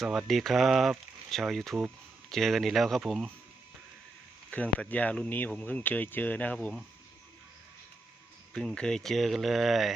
สวัสดีครับ ชาว YouTube เจอกันอีกแล้วครับผม เครื่องตัดหญ้ารุ่นนี้ผมเพิ่งเคยเจอนะครับผมเพิ่งเคยเจอกันเลย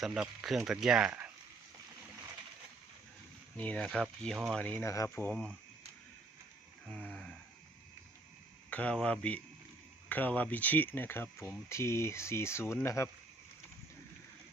สำหรับเครื่องตัดหญ้า นี่นะครับ ยี่ห้อนี้นะครับผมคาวาบิคาวาบิชินะครับผมที40 นะครับ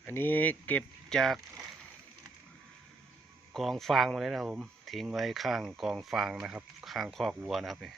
อันนี้เก็บจาก กองฟางมาเลยนะครับผมทิ้งไว้ข้างกองฟางนะครับ ข้างคอกวัวนะครับเนี่ย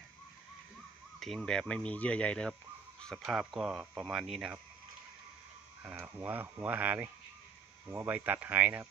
ทิ้งแบบไม่มีเยื่อใยเลยครับ สภาพก็ประมาณนี้นะครับหัวหัวหายเลยหัวใบตัดหายนะครับ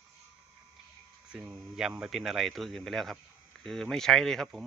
ซึ่งยำไปเป็นอะไรตัวอื่นไปแล้วครับ คือไม่ใช้เลยครับผม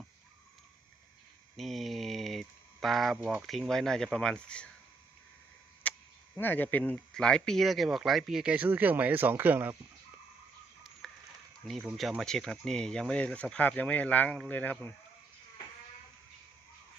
นี่ตาบอกทิ้งไว้น่าจะประมาณ น่าจะเป็นหลายปีแล้วแกบอกหลายปีแกซื้อเครื่องใหม่ได้สองเครื่องแล้วครับ นี่ผมจะามาเช็คครับนี่ยังไม่ได้สภาพยังไม่ได้ล้างเลยนะครับ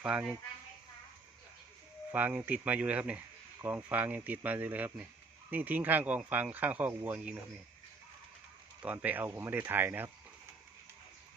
ฟางยังฟางยังติดมาอยู่เลยครับเนี่ยกองฟางยังติดมาอยู่เลยครับเนี่ยนี่ทิ้งข้างกองฟางข้างคอกวัวจริงนะครับนี่ตอนไปเอาผมไม่ได้ถ่ายนะครับ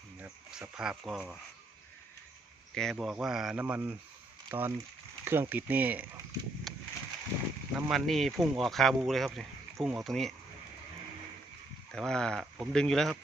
นี่ครับ สภาพก็ แกบอกว่าน้ำมันตอนเครื่องติดนี่ น้ำมันนี่พุ่งออกคาบูเลยครับเนี่ยพุ่งออกตรงนี้ แต่ว่าผมดึงอยู่แล้วครับ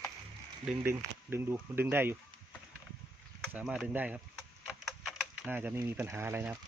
ดึงดึงดึงดูมันดึงได้อยู่ สามารถดึงได้ครับ น่าจะไม่มีปัญหาอะไรนะครับ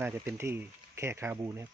น่าจะเป็นที่แค่คาบูนะครับ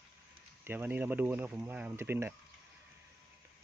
เดี๋ยววันนี้เรามาดูนะครับผมว่ามันจะเป็นแบบ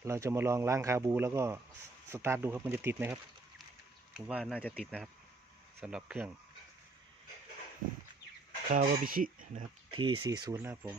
เราจะมาลองล้างคาบูแล้วก็สตาร์ทดูครับมันจะติดไหมครับ ผมว่าน่าจะติดนะครับสำหรับเครื่องคาวาบิชินะครับที่40นะครับผม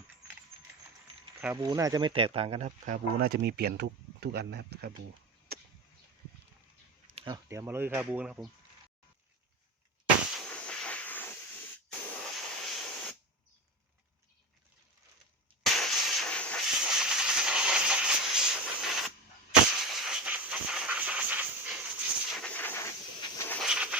คาบูน่าจะไม่แตกต่างกันครับ คาบูน่าจะมีเปลี่ยนทุก ทุกอันนะครับคาบู เอาเดี๋ยวมาเลยคาบูนะครับผม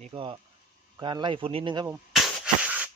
นี่ก็ การไล่ฝุ่นนิดนึงครับผม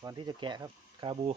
ก่อนที่จะแกะครับคาบู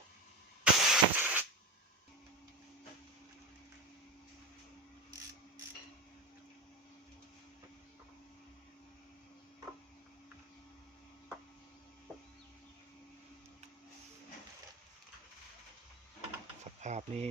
สภาพนี้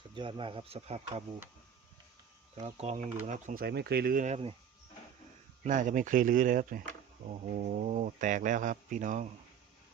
สุดยอดมากครับสภาพคาบูแต่ว่ากองยังอยู่นะครับ สงสัยไม่เคยรื้อนะครับนี่ น่าจะไม่เคยรื้อเลยครับเนี่ยโอ้โห แตกแล้วครับ พี่น้อง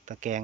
ตะแกรง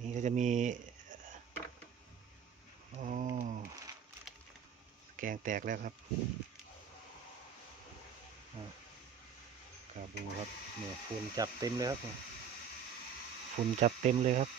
นี่ก็จะมีอ๋อตะแกงแตกแล้วครับอ่ากาบูครับเนี่ยฝุ่นจับเต็มเลยครับฝุ่นจับเต็มเลยครับ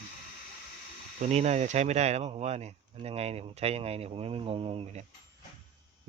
ตัวนี้น่าจะใช้ไม่ได้แล้วมั้งผมว่าเนี่ยมันยังไงเนี่ยผมใช้ยังไงเนี่ยผมไม่งงงๆอยู่เนี่ย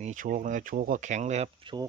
นี่โชคนะครับโชคก็แข็งเลยครับโชค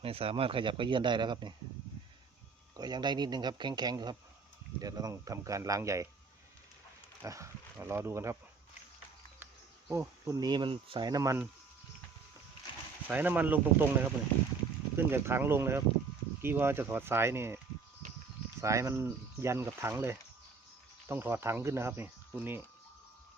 ไม่สามารถขยับกระเยื่อนได้แล้วครับนี่ก็ยังได้นิดนึงครับแข็งๆอยู่ครับ เดี๋ยวเราต้องทำการล้างใหญ่อะรอดูกันครับ โอ้รุ่นนี้มันสายน้ำมัน สายน้ำมันลงตรงๆเลยครับนี่ขึ้นจากถังลงเลยครับกี่ว่าจะถอดสายนี่ สายมันยันกับถังเลย ต้องถอดถังขึ้นนะครับนี่รุ่นนี้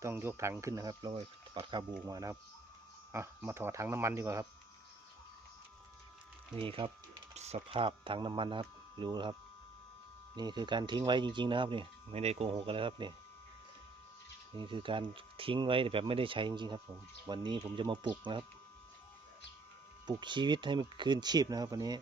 ต้องยกถังขึ้นนะครับแล้วก็ถอดคาบูมานะครับ อะมาถอดถังน้ำมันดีกว่าครับ นี่ครับ สภาพถังน้ำมันนะครับดูครับ นี่คือการทิ้งไว้จริง ๆ นะครับนี่ไม่ได้โกหกกันเลยครับนี่นี่คือการทิ้งไว้แบบไม่ได้ใช้จริงๆครับผมวันนี้ผมจะมาปลุกนะครับปลุกชีวิตให้มันคืนชีพนะครับ วันนี้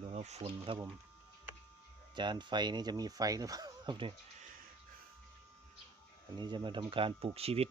ดูครับฝุ่นครับผม จานไฟนี่จะมีไฟหรือเปล่าครับนี่อันนี้จะมาทำการปลุกชีวิต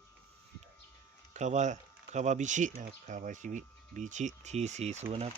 คาวาคาวาบิชินะครับคาวาชิวิบิชิทีสี่ศูนย์นะครับ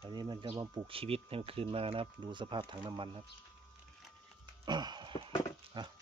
อันนี้มันจะมาปลุกชีวิตให้มันคืนมานะครับ ดูสภาพถังน้ำมันครับ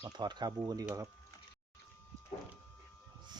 มาถอดคาบูกันดีกว่าครับ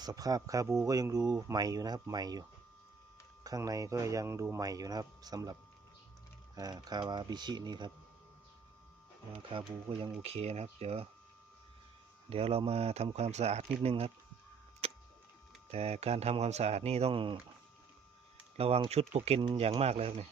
สภาพคาบูก็ยังดูใหม่อยู่นะครับ ใหม่อยู่ ข้างในก็ยังดูใหม่อยู่นะครับสำหรับอ่าคาวาบิชินี่ครับอ่าคาบูก็ยังโอเคนะครับ เดี๋ยว เดี๋ยวเรามาทำความสะอาดนิดนึงครับ แต่การทำความสะอาดนี่ต้องระวังชุดโปรเกนอย่างมากเลยครับเนี่ย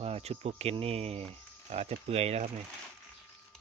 ว่าชุดโปรเกนนี่อาจจะเปื่อยแล้วครับเนี่ย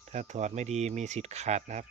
ถ้าถอดไม่ดีมีสิทธิ์ขาดนะครับ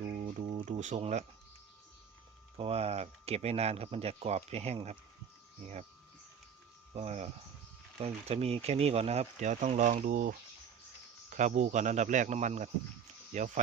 ดูดูดูทรงแล้ว เพราะว่าเก็บไว้นานครับมันจะกรอบจะแห้งครับนี่ครับก็ก็จะมีแค่นี้ก่อนนะครับ เดี๋ยวต้องลองดูคาบูก่อนอันดับแรกน้ำมันก่อนเดี๋ยวไฟ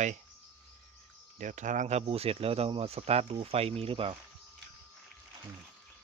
เดี๋ยวถ้าล้างคาบูเสร็จแล้วต้องมาสตาร์ทดูไฟมีหรือเปล่า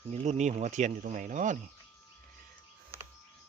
นี่รุ่นนี้หัวเทียนอยู่ตรงไหนเนาะนี่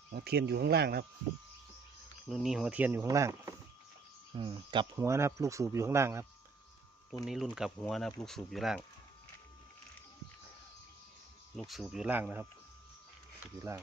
หัวเทียนอยู่ข้างล่างนะครับ รุ่นนี้หัวเทียนอยู่ข้างล่าง อืมกลับหัวนะครับ ลูกสูบอยู่ข้างล่างครับ รุ่นนี้รุ่นกลับหัวนะครับ ลูกสูบอยู่ล่าง ลูกสูบอยู่ล่างนะครับอยู่ล่าง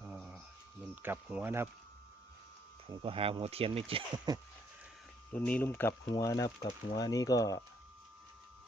อ่ารุ่นกลับหัวนะครับ ผมก็หาหัวเทียนไม่เจอรุ่นนี้รุ่นกลับหัวนะครับกลับหัวนี้ก็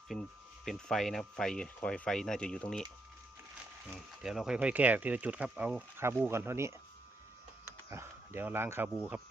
เป็น เป็นไฟนะครับ ไฟคอยไฟน่าจะอยู่ตรงนี้ เดี๋ยวเราค่อยๆแก้ทีละจุดครับ เอาคาบูก่อนเท่านี้ เดี๋ยวล้างคาบูครับ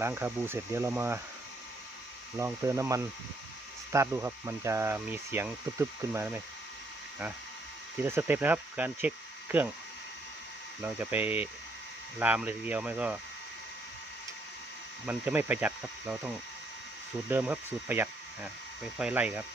ล้างคาบูเสร็จเดี๋ยวเรามาลองเติมน้ำมันสตาร์ทดูครับ มันจะมีเสียงตึบๆขึ้นมาไหมอะทีละสเต็ปนะครับ การเช็คเครื่อง เราจะไปลามเลยทีเดียวไม่ก็ มันจะไม่ประหยัดครับ เราต้องสูตรเดิมครับ สูตรประหยัดอะค่อยๆไล่ครับ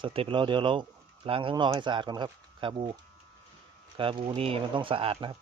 สเต็ปเราเดี๋ยวเราล้างข้างนอกให้สะอาดก่อนครับคาบูคาบูนี่มันต้องสะอาดนะครับ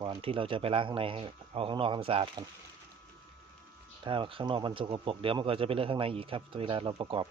ก่อนที่เราจะไปล้างข้างในให้เอาข้างนอกให้มันสะอาดก่อนถ้าข้างนอกมันสกปรกเดี๋ยวมันก็จะไปเลอะข้างในอีกครับเวลาเราประกอบ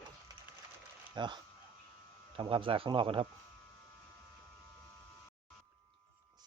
เอาทำความสะอาดข้างนอกก่อนครับ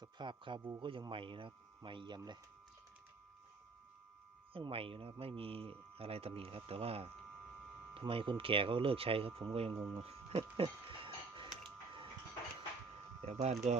สภาพคาบูก็ยังใหม่นะครับใหม่เยี่ยมเลยยังใหม่อยู่นะครับไม่มีอะไรตำหนิครับ แต่ว่า ทำไมคนแก่เขาเลิกใช้ครับ ผมก็ยังงงแต่บ้านก็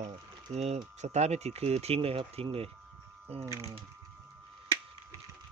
คือสตาร์ทไม่ติดคือทิ้งเลยครับทิ้งเลย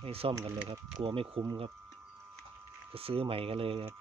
ไม่ซ่อมกันเลยครับ กลัวไม่คุ้มครับ ก็ซื้อใหม่กันเลยครับ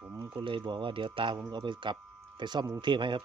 ผมก็เลยบอกว่าเดี๋ยวตาผมเอาไปกลับไปซ่อมกรุงเทพให้ครับ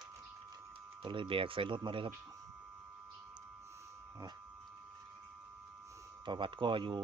ก็เลยแบกใส่รถมาเลยครับประวัติก็อยู่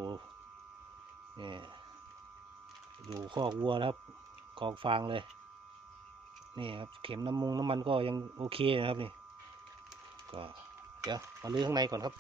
เนี่ย อยู่คอกวัวครับกองฟางเลย นี่ครับ เข็มน้ำมุงน้ำมันก็ยังโอเคนะครับนี่ ก็เดี๋ยวมาลื้อข้างในก่อนครับ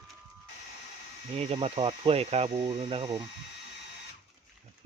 นี่จะมาถอดถ้วยคาบูนะครับผม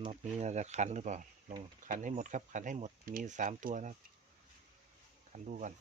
น็อตนี้จะขันหรือเปล่าลองขันให้หมดครับ ขันให้หมดมีสามตัวนะครับ ขันดูก่อน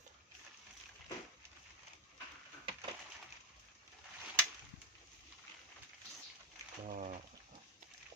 ก็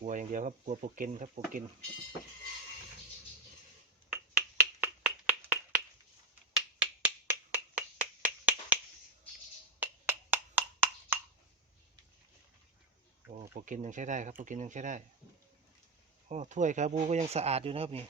ลัวอย่างเดียวครับกลัวโปรเกนครับโปรเกนโอ้โปรเกนยังใช้ได้ครับโปรเกนยังใช้ได้โอ้ถ้วยคาบูก็ยังสะอาดอยู่นะครับนี่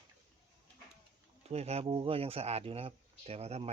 ถ้วยคาบูก็ยังสะอาดอยู่นะครับ แต่ว่าทำไม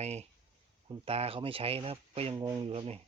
คุณตาเขาไม่ใช้นะครับ ก็ยังงงอยู่ครับนี่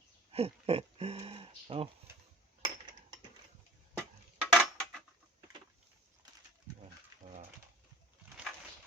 เอาอะก็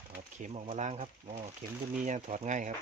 ถอดเข็มออกมาล้างครับอ๋อเข็มรุ่นนี้ยังถอดง่ายครับ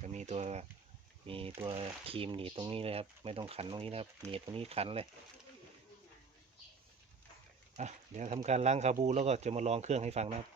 จะมีตัวมีตัวครีมหนีตรงนี้เลยครับ ไม่ต้องขันตรงนี้นะครับหนีตรงนี้ขันเลยอะเดี๋ยวทำการล้างคาบูแล้วก็จะมาลองเครื่องให้ฟังนะครับ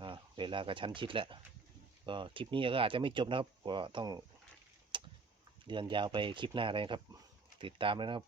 อ่าเวลากระชั้นชิดแล้วก็คลิปนี้ก็อาจจะไม่จบนะครับก็ต้องเดือนยาวไปคลิปหน้าเลยครับ ติดตามเลยนะครับ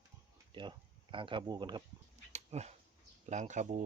เดี๋ยวล้างคาบูกันครับล้างคาบู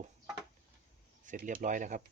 เสร็จเรียบร้อยแล้วครับ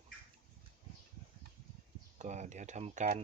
ก็เดี๋ยวทำการ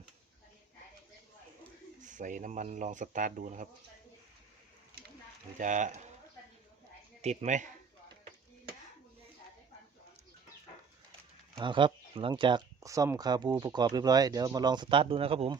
ใส่น้ำมันลองสตาร์ทดูนะครับ มันจะติดไหมเอาครับ หลังจากซ่อมคาบูประกอบเรียบร้อย เดี๋ยวมาลองสตาร์ทดูนะครับผม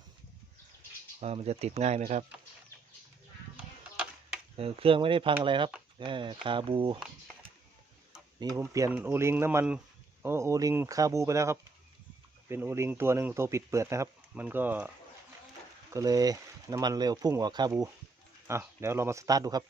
ว่ามันจะติดง่ายไหมครับเเครื่องไม่ได้พังอะไรครับแค่คาบู นี่ผมเปลี่ยนโอลิงน้ำมันโอโอลิงคาบูไปแล้วครับ เป็นโอลิงตัวหนึ่งตัวปิดเปิดนะครับ มันก็ก็เลยน้ำมันเร็วพุ่งออกคาบูอะเดี๋ยวเรามาสตาร์ทดูครับ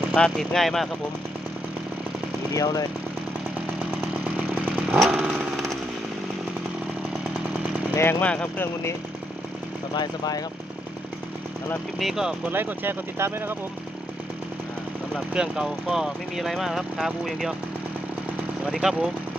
สตาร์ทติดง่ายมากครับผมทีเดียวเลยแรงมากครับเครื่องรุ่นนี้ สบายสบายครับสำหรับคลิปนี้ก็กดไลค์กดแชร์กดติดตามด้วยนะครับผมำหรับเครื่องเก่าก็ไม่มีอะไรมากครับคาบูอย่างเดียว สวัสดีครับผม